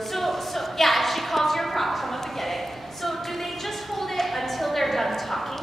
So, so yeah, if she calls your prop, come up and get it. So do they just hold it until they're done talking?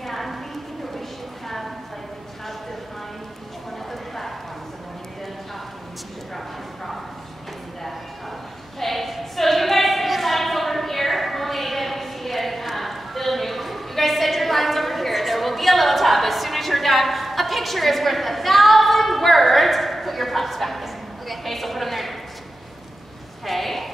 Yeah, I'm thinking that we should have like a tab behind each one of the platforms, and when you're done talking, you should drop your prop into that tub. Okay, so you guys set your lines over here. Monet it. We'll uh, um, Bill New. You guys set your lines over here. There will be a little tab As soon as you're done, a picture is worth a thousand words. Put your props back Okay. Okay, so put them there.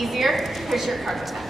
Easier? Here's your carpet bag.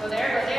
Go there.